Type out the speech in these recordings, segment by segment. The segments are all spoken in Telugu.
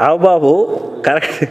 అవు బాబు కరెక్ట్.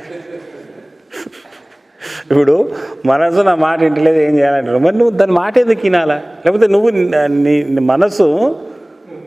ఇప్పుడు మనసు నా మాట ఇంటలేదు ఏం చేయాలంటారు? మరి నువ్వు దాని మాట ఎందుకు తినాలా లేకపోతే నువ్వు నీ మనసు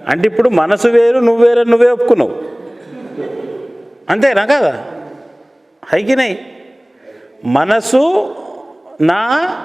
అంటే ఇప్పుడు మనసు వేరు నువ్వు వేరు నువ్వే ఒప్పుకున్నావు. అంతేనా కదా? హైకినాయి మనసు నా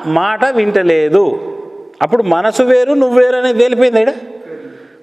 మాట వింటలేదు. అప్పుడు మనసు వేరు నువ్వు వేరు అనేది తేలిపోయింది ఈడ?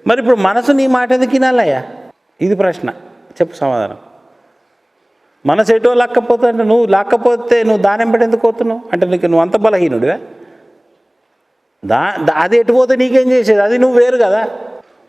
మరి ఇప్పుడు మనసు నీ మాట ఎందుకు వినాలయ్యా? ఇది ప్రశ్న. చెప్పు సమాధానం. మనసు ఎటో లాక్కపోతే అంటే నువ్వు లాక్కపోతే నువ్వు దానం వెంబడి ఎందుకు పోతున్నావు? అంటే నీకు నువ్వు అంత బలహీనుడివే. దా దా- అది ఎటు పోతే నీకేం చేసేది? అది నువ్వు వేరు కదా.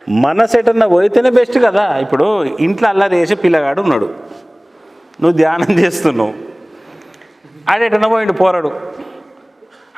మనసు ఎటన్నా పోయితేనే బెస్ట్ కదా. ఇప్పుడు ఇంట్లో అల్లరి చేసే పిల్లగాడు ఉన్నాడు. నువ్వు ధ్యానం చేస్తున్నావు. ఆడెటన్నా పోయిండు పోరాడు.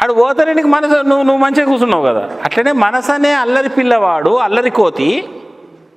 ఆడు పోతేనే నీకు మనసు నువ్వు నువ్వు మంచిగా కూర్చున్నావు కదా. అట్లనే మనసు అనే అల్లరి పిల్లవాడు అల్లరి కోతి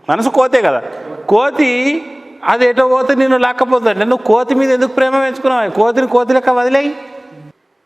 మనసు కోతే కదా. కోతి అది ఎటో పోతే నేను లాక్కపోతుంటే నువ్వు కోతి మీద ఎందుకు ప్రేమ పెంచుకున్నావు? కోతిని కోతి లెక్క వదిలేయి.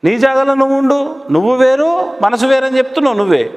నీ జాగాలో నువ్వు ఉండు. నువ్వు వేరు మనసు వేరు అని చెప్తున్నావు నువ్వే.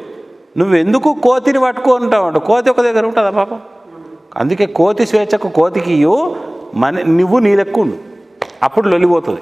నువ్వు ఎందుకు కోతిని పట్టుకుంటావు అంట? కోతి ఒక దగ్గర ఉంటుందా పాపం? అందుకే కోతి స్వేచ్ఛకు కోతికి మన నువ్వు నీ లెక్క ఉండు. అప్పుడు లొలిపోతుంది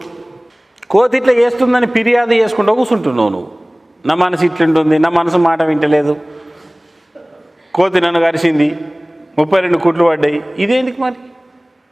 కోతి ఇట్లా చేస్తుందని ఫిర్యాదు చేసుకుంటూ కూర్చుంటున్నావు నువ్వు. నా మనసు ఇట్లుంటుంది. నా మనసు మాట వింటలేదు. కోతి నన్ను కరిసింది. ముప్పై రెండు కుట్లు పడ్డాయి. ఇదేంటికి మరి?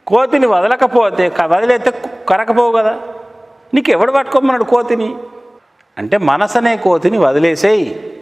కోతిని వదలకపోతే వదిలేస్తే కరకపోవు కదా. నీకు ఎవడు పట్టుకోమన్నాడు కోతిని? అంటే మనసు అనే కోతిని వదిలేసేయి.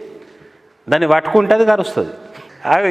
దాన్ని పట్టుకుంటే కరుస్తుంది.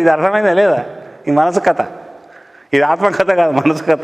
ఇది అర్థమైందా లేదా? ఈ మనసు కథ. ఇది ఆత్మకథ కాదు మనసు కథ.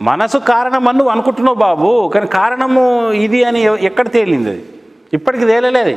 మనసు కారణం అని నువ్వు అనుకుంటున్నావు బాబు కానీ కారణము ఇది అని ఎక్కడ తేలింది అది? ఇప్పటికి తేలలేదు.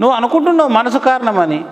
నువ్వు అనుకుంటున్నావు మనసు కారణమని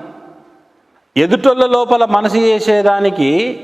ఎదుటోళ్ళ లోపల మనసు చేసేదానికి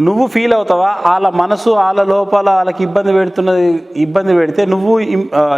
నువ్వు ఫీల్ అవుతావా? వాళ్ళ మనసు వాళ్ళ లోపల వాళ్ళకి ఇబ్బంది పెడుతున్నది ఇబ్బంది పెడితే నువ్వు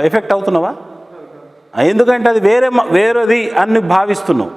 ఎఫెక్ట్ అవుతున్నావా? ఎందుకంటే అది వేరే మ- వేరేది అని భావిస్తున్నావు.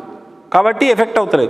కాబట్టి ఎఫెక్ట్ అవుతుంది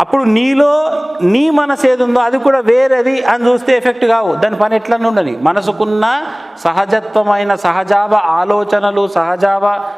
అప్పుడు నీలో నీ మనసు ఏది ఉందో అది కూడా వేరేది అని చూస్తే ఎఫెక్ట్ కావు. దాని పని ఎట్లా ఉండని. మనసుకున్న సహజత్వమైన సహజావ ఆలోచనలు సహజావ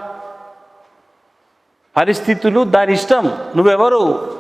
పరిస్థితులు దాని ఇష్టం. నువ్వెవరు?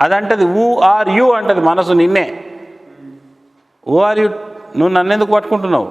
అదంటది ఊ ఆర్ యు అంటది మనసు నిన్నే. ఊ ఆర్ యు నువ్వు నన్ను ఎందుకు పట్టుకుంటున్నావు?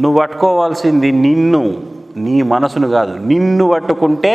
నువ్వు పట్టుకోవాల్సింది నిన్ను నీ మనసును కాదు. నిన్ను పట్టుకుంటే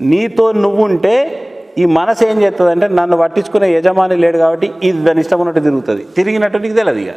నీతో నువ్వు ఉంటే ఈ మనసు ఏం చేస్తుంది అంటే నన్ను పట్టించుకునే యజమాని లేడు కాబట్టి ఇది దాని ఇష్టం ఉన్నట్టు తిరుగుతుంది. తిరిగినట్టు నీకు తెలియదు ఇక.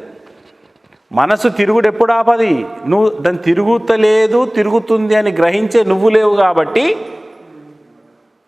మనసు తిరుగుడు ఎప్పుడు ఆపది? నువ్వు దాన్ని తిరుగుతలేదు తిరుగుతుంది అని గ్రహించే నువ్వు లేవు కాబట్టి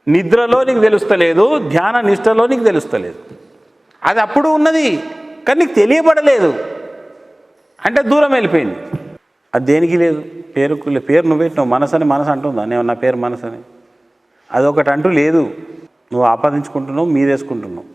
నిద్రలో నీకు తెలుస్తలేదు ధ్యాన నిష్టలో నీకు తెలుస్తలేదు. అది అప్పుడు ఉన్నది కానీ నీకు తెలియబడలేదు. అంటే దూరం వెళ్ళిపోయింది. అది దేనికి లేదు? పేరు పేరు నువ్వు పెట్టినావు. మనసు అని మనసు అంటుందా? నేను నా పేరు మనసు అని. అదొకటి అంటూ లేదు. నువ్వు ఆపాదించుకుంటున్నావు మీదేసుకుంటున్నావు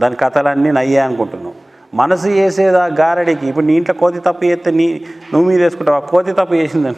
దాని కథలన్నీ నయ్యే అనుకుంటున్నావు. మనసు చేసేదా గారడికి? ఇప్పుడు నీ ఇంట్లో కోతి తప్పు చేస్తే నీ నువ్వు మీదేసుకుంటావు ఆ కోతి తప్పు చేసిందంట.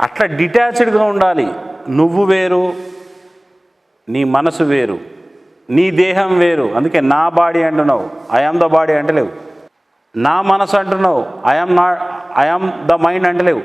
అట్లా డిటాచ్డ్గా ఉండాలి. నువ్వు వేరు నీ మనసు వేరు నీ దేహం వేరు. అందుకే నా బాడీ అంటున్నావు ఐఆమ్ ద బాడీ అంటలేవు. నా మనసు అంటున్నావు ఐఎమ్ నా ఐఎమ్ ద మైండ్ అంటలేవు.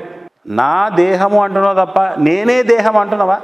నా దేహము అంటున్నావు తప్ప నేనే దేహం అంటున్నావా?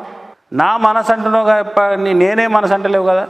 నా మనసు అంటున్నావు తప్ప నీ నేనే మనసు అంటలేవు కదా?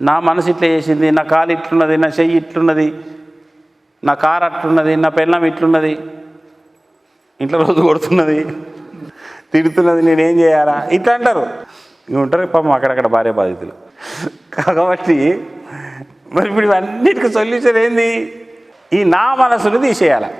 నా మనసు ఇట్లా చేసింది నా కాలు ఇట్లున్నది నా చెయ్యి ఇట్లున్నది నా కారు అట్లున్నది నా పెళ్ళం ఇట్లున్నది ఇంట్లో రోజు కొడుతున్నది తిడుతున్నది నేనేం చేయాలా? ఇట్లా అంటారు. ఇవి ఉంటారు పాపం అక్కడక్కడ భార్య బాధితులు. కాబట్టి మరి ఇప్పుడు ఇవన్నిటికి సొల్యూషన్ ఏంది? ఈ నా మనసును తీసేయాలి.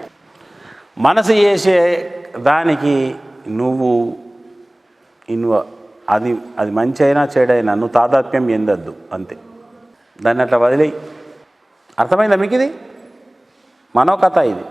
మనసు చేసే దానికి నువ్వు ఇన్వ అది అది మంచి అయినా చెడైనా నువ్వు తాదాత్మ్యం ఎందద్దు అంతే. దాన్ని అట్లా వదిలేయి. అర్థమైందా మీకు ఇది మనో కథ ఇది.